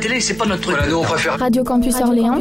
La télé, c'est pas notre truc. Voilà, nous on préfère. Radio Campus Orléans,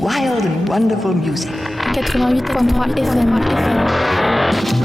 Wild and wonderful music. 88.3 FM.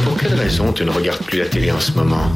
Pour quelle raison tu ne regardes plus la télé en ce moment?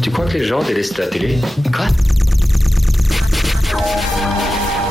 Tu crois que les gens délaissent la télé? Quoi?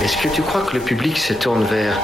Est-ce que tu crois que le public se tourne vers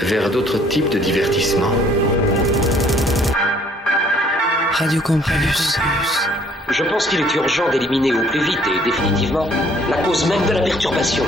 vers d'autres types de divertissements? Radio Campus. Je pense qu'il est urgent d'éliminer au plus vite et définitivement la cause même de la perturbation.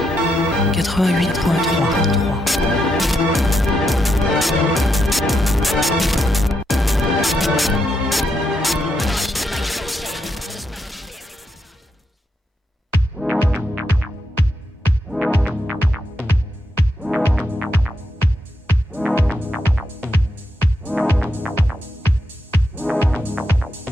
88.3.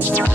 you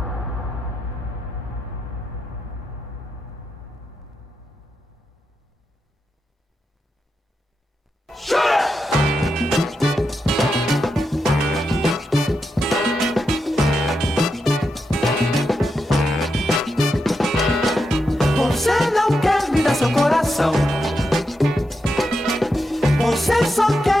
say something.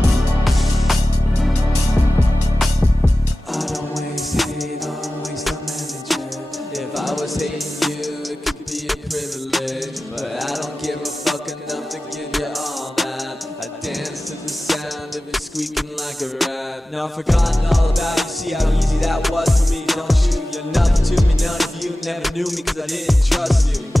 never knew me cause I didn't trust you.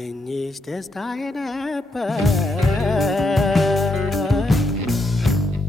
ባገኝሽ ደስታ ነበር።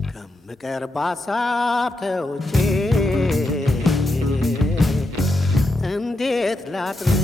ከምቀርባት ሳብ ተውጬ እንዴት ላጥን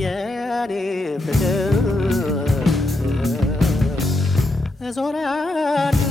የኔ ፍቅር እዞራለሁ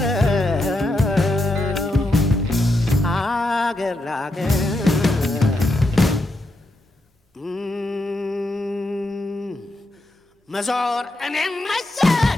አገር ላገር And in my cell.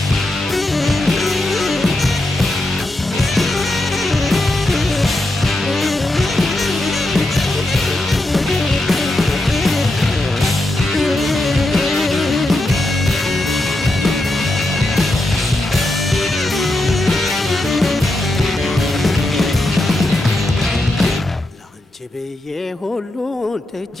ትቼ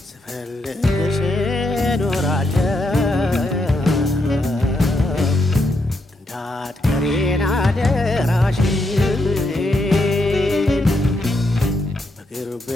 ስፈልግሽ እኖራለሁ። እንዳትቀሪን አደራሽን። በቅርብ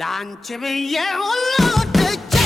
란치비에 올라오듯이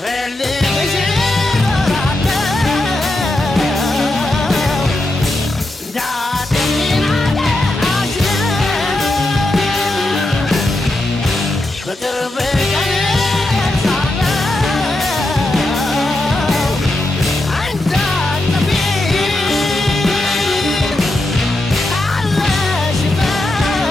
셀리기 싫어라도 나대기나게 하시네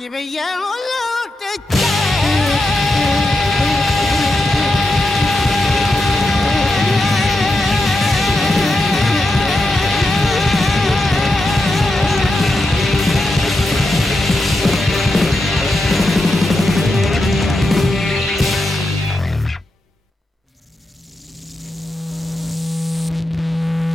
你被淹没。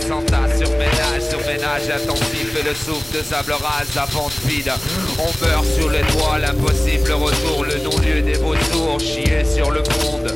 De nos peurs s'entassent sur ménage, sur ménage intensif et le souffle de sable rase, la vente vide. On meurt sur les toits, l'impossible retour, le non-lieu des vautours, chier sur le monde.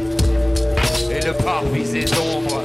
Et le parvis des ombres,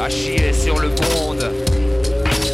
à chier sur le monde.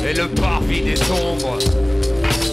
Et le parvis des ombres,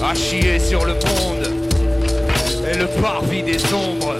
à chier sur le monde. Et le parvis des ombres,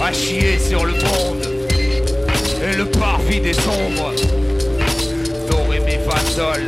à chier sur le monde et le parvis des ombres. Sol.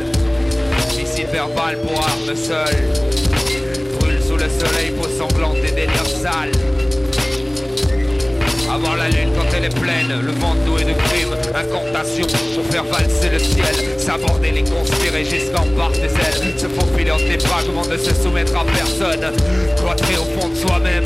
Ici verbal pour arme seule. Brûle sous le soleil, peau sanglante et délire sale. Avoir la lune quand elle est pleine, le vent doué de crime, incantation pour faire valser le ciel, s'aborder les conspirer jusqu'en part des ailes, se faufiler entre des fragments, ne se soumettre à personne, cloîtrer au fond de soi-même,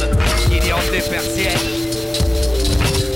ignorant des persiennes.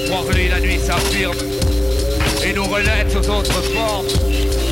Voir lui la nuit s'affirme et nous relève aux autres formes.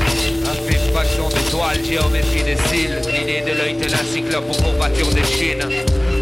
Infime fraction d'étoiles, géométrie des cils, l'idée de l'œil de la cyclope aux courbatures des chines.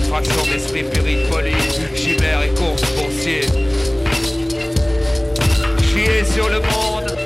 Fraction d'esprit pyrite poli, chimère et course boursier. Chier sur le monde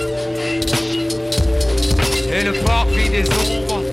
et le parvis des ombres.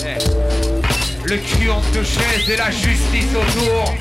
Eh. Le cul entre deux chaises et la justice autour.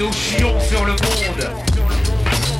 Nous chions sur le monde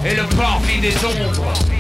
et le parvis des ombres.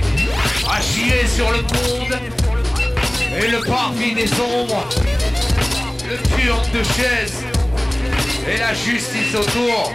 Chier sur le monde et le parvis des ombres. Le cul entre deux chaises et la justice autour.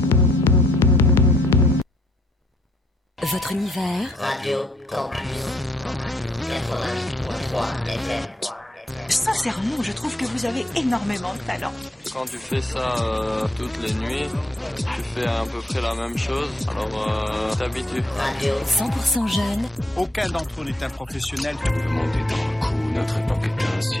Énormément de talent. Quand tu fais ça euh, toutes les nuits, tu fais à peu près la même chose, alors euh, t'habitues. Radio 100% jeune. Aucun d'entre nous n'est un professionnel. Tout le monde est dans le coup, notre époque est ainsi.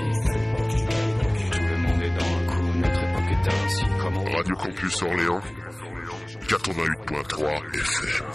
Tout le monde est dans le coup, notre époque est ainsi. Comment Radio Campus Orléans, 88.3 FM.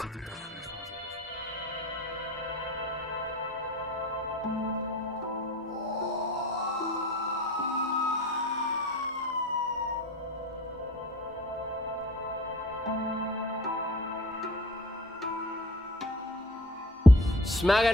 Smack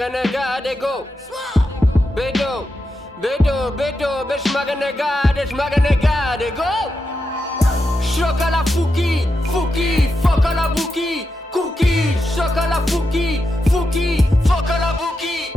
a nigga, they go. Bedo. Bedo, bedo, be smack a nigga, they go. Choc à la fouki, fouki, fuck à la bouki, cookie, choc à la fouki, fouki, fuck à la bouki.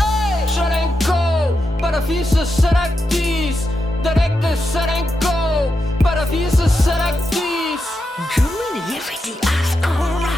Hey! Sharenko, para fils selectis. Directe serem go, paradiso será diz. Güvenliğe fedi askora,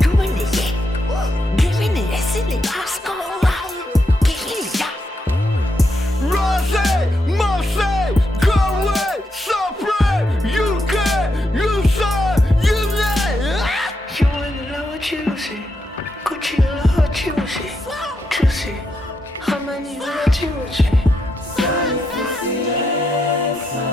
güvenliğe, güvenliğe seni askora.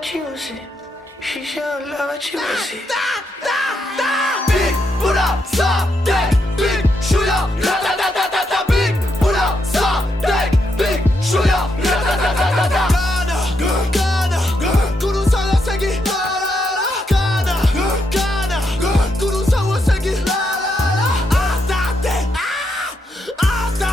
choosing. She shall love choosing. it. da, da, da. Big, put up, stop that.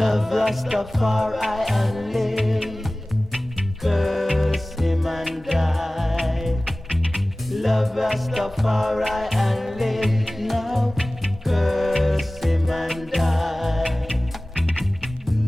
Love Rastafari and live. Curse him and die. Love Rastafari and live now. Curse him and die.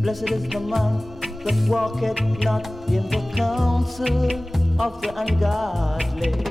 Blessed is the man that walketh not in the counsel of the ungodly,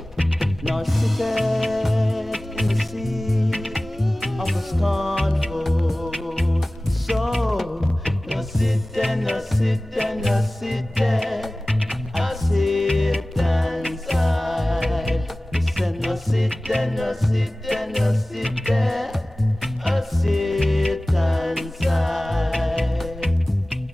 nor sitteth in the seat of the scornful.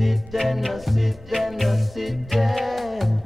sit down, sit down, sit down.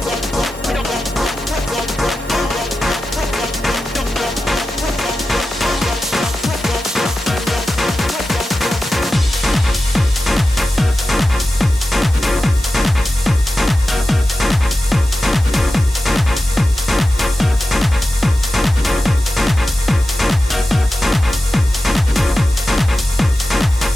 Don't